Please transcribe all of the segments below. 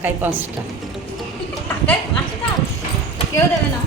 টাকায় পাঁচটা। কেউ দেবে না।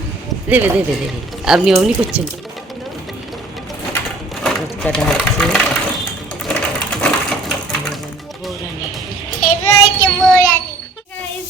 দেবে দেবে দেবে। আপনি অমনি করছেন। হচ্ছে।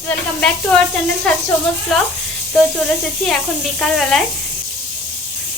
Welcome back to our channel সবুজ ব্লগ তো চলে এসেছি এখন বিকালবেলায়।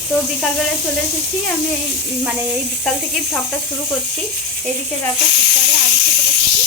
তো বিকালবেলায় চলে এসেছি আমি এই- মানে এই বিকাল থেকে ব্লগটা শুরু করছি। এদিকে দেখো কুকারে আলু খেতে বসেছি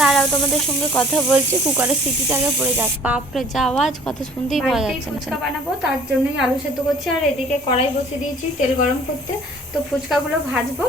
দাঁড়াও তোমাদের সঙ্গে কথা বলছি। কুকারের সিটিটা আগে পড়ে যাক। বাপরে যা আওয়াজ কথা শুনতেই পাওয়া যাচ্ছে ফুচকা বানাবো তার জন্যই আলু সেদ্ধ করছি আর এদিকে কড়াই বসিয়ে দিয়েছি তেল গরম করতে। তো ফুচকাগুলো ভাজবো।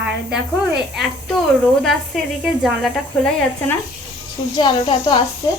আর দেখো এত রোদ আসছে এদিকে জানলাটা খোলাই যাচ্ছে না। সূর্যের আলোটা এত আসছে।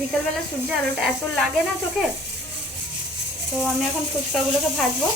বিকালবেলা সূর্যের আলোটা এত লাগে না চোখে। তো আমি এখন ফুচকাগুলোকে ভাজবো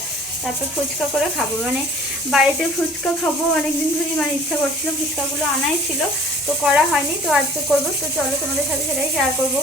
তারপর ফুচকা করে খাব। মানে বাড়িতে ফুচকা খাব, অনেকদিন ধরেই মানে ইচ্ছা করছিল, ফুচকাগুলো আনাই ছিল, তো করা হয়নি, তো আজকে করব, তো চলো তোমাদের সাথে সেটাই শেয়ার করব।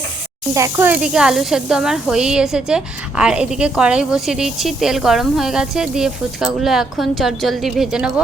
দেখো, এদিকে আলু সেদ্ধ আমার হয়েই এসেছে, আর এদিকে কড়াই বসিয়ে দিচ্ছি, তেল গরম হয়ে গেছে, দিয়ে ফুচকাগুলো এখন চটজলদি ভেজে নেব।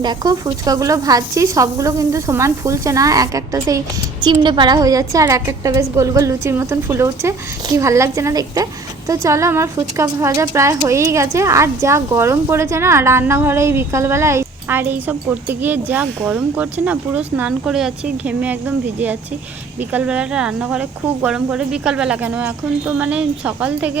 দেখো, ফুচকাগুলো ভাজছি, সবগুলো কিন্তু সমান ফুলছে না, এক একটা সেই চিমড়ে পাড়া হয়ে যাচ্ছে, আর এক একটা বেশ গোল গোল লুচির মতন ফুলে উঠছে, কি ভালো লাগছে না দেখতে? তো চলো আমার ফুচকা ভাজা প্রায় হয়েই গেছে। আর যা গরম পড়েছে না, রান্নাঘরে এই বিকালবেলা আর এইসব করতে গিয়ে যা গরম করছে না, পুরো স্নান করে যাচ্ছি, ঘেমে একদম ভিজে যাচ্ছি। বিকালবেলাটা রান্নাঘরে খুব গরম করে বিকালবেলা কেন? এখন তো মানে সকাল থেকে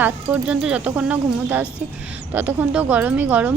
রাত পর্যন্ত যতক্ষণ না ঘুমোতে আসছি, ততক্ষণ তো গরমই গরম।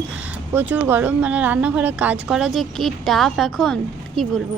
প্রচুর গরম। মানে রান্নাঘরে কাজ করা যে কি টাফ এখন। কি বলব?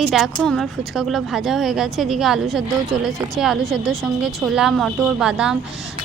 এই দেখো আমার ফুচকাগুলো ভাজা হয়ে গেছে, এদিকে আলু সেদ্ধও চলে এসেছে। আলু সেদ্ধর সঙ্গে ছোলা, মটর, বাদাম,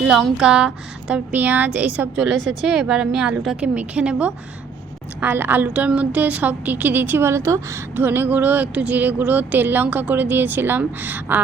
লঙ্কা, তারপর পেঁয়াজ এইসব চলে এসেছে। এবার আমি আলুটাকে মেখে নেব। আর আলুটার মধ্যে সব কী কী দিয়েছি বলো তো ধনে গুঁড়ো, একটু জিরে গুঁড়ো, তেল লঙ্কা করে দিয়েছিলাম।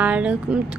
আর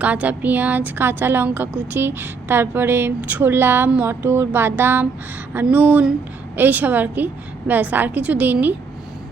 কাঁচা পেঁয়াজ, কাঁচা লঙ্কা কুচি, তারপরে ছোলা, মটর, বাদাম নুন এইসব আর কি। ব্যাস, আর কিছু দিইনি।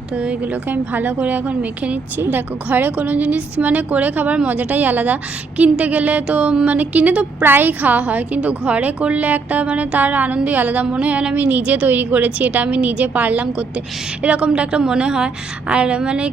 তো এগুলোকে আমি ভালো করে এখন মেখে নিচ্ছি। দেখো, ঘরে কোনো জিনিস মানে করে খাবার মজাটাই আলাদা। কিনতে গেলে তো মানে কিনে তো প্রায়ই খাওয়া হয়, কিন্তু ঘরে করলে একটা মানে তার আনন্দই আলাদা। মনে হয় আমি নিজে তৈরি করেছি, এটা আমি নিজে পারলাম করতে। এরকমটা একটা মনে হয়। আর মানে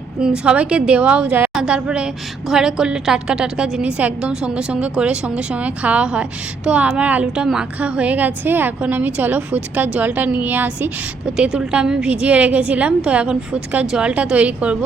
সবাইকে দেওয়াও যায়। আর তারপরে ঘরে করলে টাটকা টাটকা জিনিস একদম সঙ্গে সঙ্গে করে সঙ্গে সঙ্গে খাওয়া হয়। তো আমার আলুটা মাখা হয়ে গেছে, এখন আমি চলো ফুচকার জলটা নিয়ে আসি। তো তেঁতুলটা আমি ভিজিয়ে রেখেছিলাম, তো এখন ফুচকার জলটা তৈরি করব।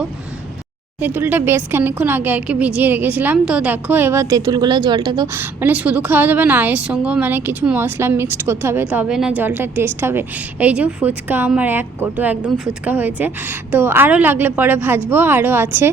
তেঁতুলটা বেশ খানিক্ষণ আগে আর কি ভিজিয়ে রেখেছিলাম। তো দেখো, এবার তেঁতুলগুলো জলটা তো মানে শুধু খাওয়া যাবে না এর সঙ্গেও মানে কিছু মশলা মিক্সড করতে হবে, তবে না জলটা টেস্ট হবে। এই যে ফুচকা, আমার এক কোটো একদম ফুচকা হয়েছে। তো আরও লাগলে পরে ভাজবো, আরও আছে।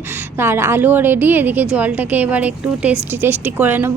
আর আলুও রেডি এদিকে জলটাকে এবার একটু টেস্টি টেস্টি করে নেব।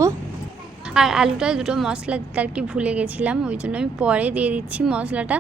আর আলুটায় দুটো মশলা দিতে আর কি ভুলে গেছিলাম, ওই জন্য আমি পরে দিয়ে দিচ্ছি মশলাটা।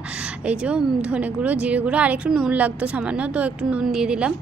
এই যে ধনে গুঁড়ো, জিরে গুঁড়ো, আর একটু নুন লাগতো সামান্য, তো একটু নুন দিয়ে দিলাম।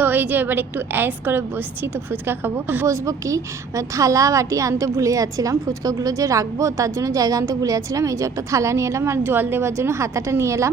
তো এই যে এবার একটু অ্যাস করে বসছি তো ফুচকা খাব। বসবো কি? মানে থালা বাটি আনতে ভুলে যাচ্ছিলাম। ফুচকাগুলো যে রাখব তার জন্য জায়গা আনতে ভুলে যাচ্ছিলাম। এই যে একটা থালা নিয়ে এলাম আর জল দেওয়ার জন্য হাতাটা নিয়ে এলাম।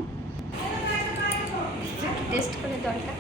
টেস্ট করে জলটা।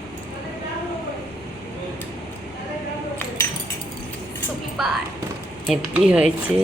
সুপার হয়েছে।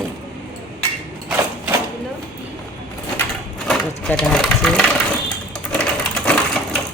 ফুচকাটা হচ্ছে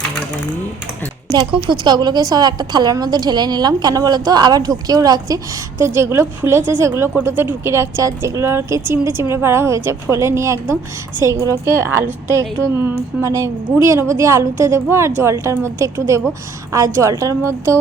এবার আমি দেখো ফুচকাগুলোকে সব একটা থালার মধ্যে ঢেলে নিলাম। কেন বলো তো আবার ঢুকিয়েও রাখছি। তো যেগুলো ফুলেছে সেগুলো কোটোতে ঢুকিয়ে রাখছি। আর যেগুলো আর কি চিমড়ে চিমড়ে পাড়া হয়েছে ফোলে নিয়ে একদম সেইগুলোকে আলুতে একটু মানে গুঁড়িয়ে নেব দিয়ে আলুতে দেবো আর জলটার মধ্যে একটু দেবো। আর জলটার মধ্যেও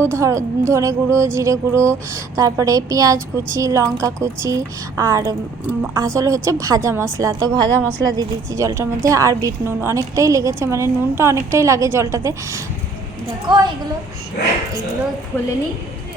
ধনে গুঁড়ো জিরে গুঁড়ো তারপরে পেঁয়াজ কুচি লঙ্কা কুচি আর আসলে হচ্ছে ভাজা মশলা। তো ভাজা মশলা দিয়ে দিচ্ছি জলটার মধ্যে। আর বিট নুন অনেকটাই লেগেছে। মানে নুনটা অনেকটাই লাগে জলটাতে। দেখো এগুলো এগুলো খোলেনি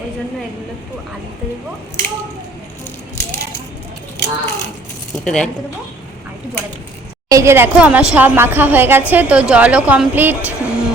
ওই জন্য এগুলো একটু আলুতে দেবো। আলুতে আর একটু জলে দেবো। এই যে দেখো আমার সব মাখা হয়ে গেছে তো জলও কমপ্লিট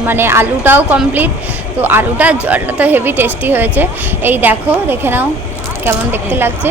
মানে আলুটাও কমপ্লিট তো আলুটা জলটা তো হেভি টেস্টি হয়েছে। এই দেখো দেখে নাও কেমন দেখতে লাগছে।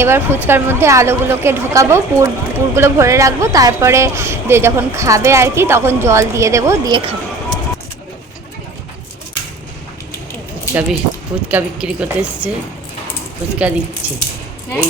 এবার ফুচকার মধ্যে আলুগুলোকে ঢোকাবো পুর পুরগুলো ভরে রাখব তারপরে যে যখন খাবে আর কি তখন জল দিয়ে দেবো দিয়ে খাব। ফুচকা ফুচকা বিক্রি করতে এসছে। ফুচকা দিচ্ছে। এই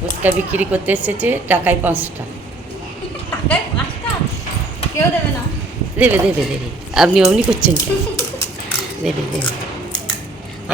ফুচকা বিক্রি করতে এসেছে টাকায় পাঁচটা। দেবে না। দেবে দেবে দেবে। আপনি অমনি করছেন কেন? দেবে দেবে।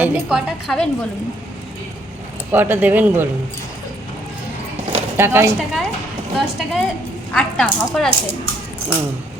আপনি কটা খাবেন বলুন? কটা দেবেন বলুন? টাকায় টাকায় দশ টাকায় আটটা অফার আছে। ও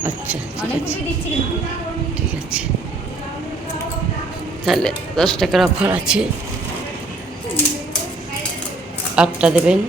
আচ্ছা ঠিক আছে অনেকগুলো দিচ্ছি কিন্তু। ঠিক আছে। তাহলে দশ টাকার অফার আছে। আটটা দেবেন।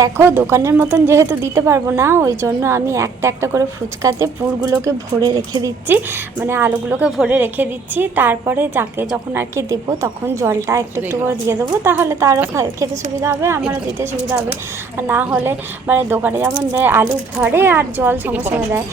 দেখো দোকানের মতন যেহেতু দিতে পারব না ওই জন্য আমি একটা একটা করে ফুচকাতে পুরগুলোকে ভরে রেখে দিচ্ছি। মানে আলুগুলোকে ভরে রেখে দিচ্ছি। তারপরে যাকে যখন আর কি দেবো তখন জলটা একটু একটু করে দিয়ে দেবো। তাহলে তারও খেতে সুবিধা হবে আমারও দিতে সুবিধা হবে। আর না হলে মানে দোকানে যেমন দেয় আলু ভরে আর জল সঙ্গে দেয়।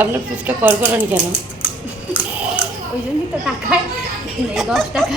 আপনার ফুচকা করকরানি কেন? ওই জন্যই তো টাকায় এই দশ টাকা।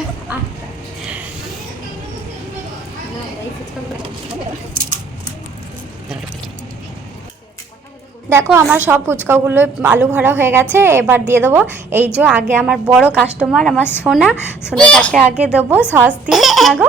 দেখো, আমার সব ফুচকাগুলো আলু ভরা হয়ে গেছে, এবার দিয়ে দেবো। এই যে আগে আমার বড় কাস্টমার আমার সোনা। সোনাটাকে আগে দেবো, সস দিয়ে। না গো?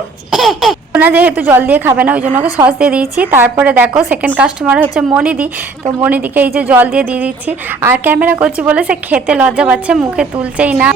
সোনা যেহেতু জল দিয়ে খাবে না ওই জন্য ওকে সস দিয়ে দিয়েছি। তারপরে দেখো সেকেন্ড কাস্টমার হচ্ছে মনিদি তো মনিদিকে এই যে জল দিয়ে দিয়ে দিচ্ছি। আর ক্যামেরা করছি বলে সে খেতে লজ্জা পাচ্ছে মুখে তুলছেই না।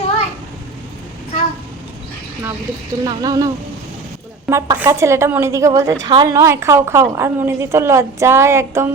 আমার পাকা ছেলেটা মনিদিকে বলছে ঝাল নয় খাও খাও। আর মনিদি তো লজ্জায় একদম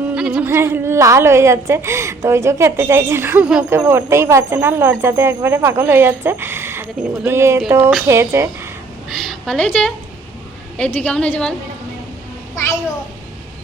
লাল হয়ে যাচ্ছে। তো ওই যে খেতে চাইছে না মুখে ভরতেই পারছে না লজ্জাতে একবারে পাগল হয়ে যাচ্ছে। দিয়ে তো খেয়েছে। ভালো হয়েছে এই তুই কেমন হয়েছে বল?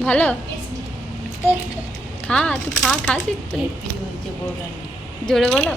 ভালো। খা তুই খা খাস একটু জোরে বলো।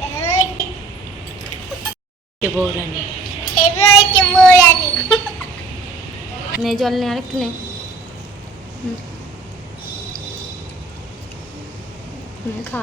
নে জল নে আরেকটু নে। হুম। খা।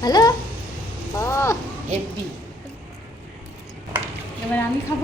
হ্যালো? হেভি এবার আমি খাব।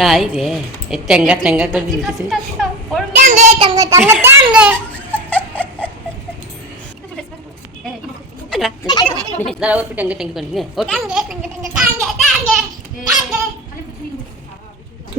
তাই রে এ ট্যাঙ্গা ট্যাঙ্গা করে দিলি তুই। দাঁড়া ওর ট্যাঙ্গা ট্যাঙ্গা করে নে ওর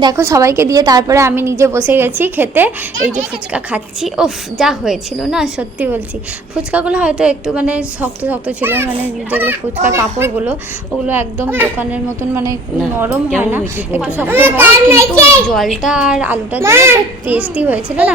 দেখো সবাইকে দিয়ে তারপরে আমি নিজে বসে গেছি খেতে। এই যে ফুচকা খাচ্ছি। ওফ যা হয়েছিল না সত্যি বলছি। ফুচকাগুলো হয়তো একটু মানে শক্ত শক্ত ছিল মানে যেগুলো ফুচকার কাপড়গুলো ওগুলো একদম দোকানের মতন মানে নরম হয় না। একটু শক্ত হয় কিন্তু জলটা আর আলুটা দিয়ে টেস্টি হয়েছিল না?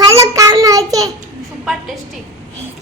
ভালো কাম হয়েছে? সুপার টেস্টি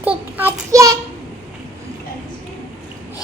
ঠিক আছে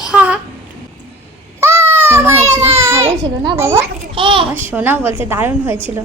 হ্যাঁ ভালো ছিল না বাবা? আমার সোনা বলছে দারুণ হয়েছিল।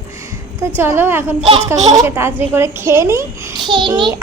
তো চলো এখন ফুচকাগুলোকে তাড়াতাড়ি করে খেয়ে নিই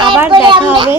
আবার দেখা হবে।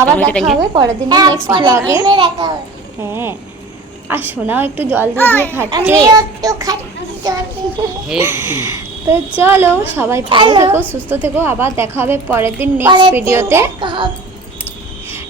আবার দেখা হবে পরের দিনে নেক্সট ব্লগে হ্যাঁ আর সোনাও একটু জল দিয়ে দিয়ে খাচ্ছে। হেভি তো চলো সবাই ভালো থেকো সুস্থ থেকো। আবার দেখা হবে পরের দিন নেক্সট ভিডিওতে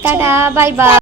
টাটা বাই বাই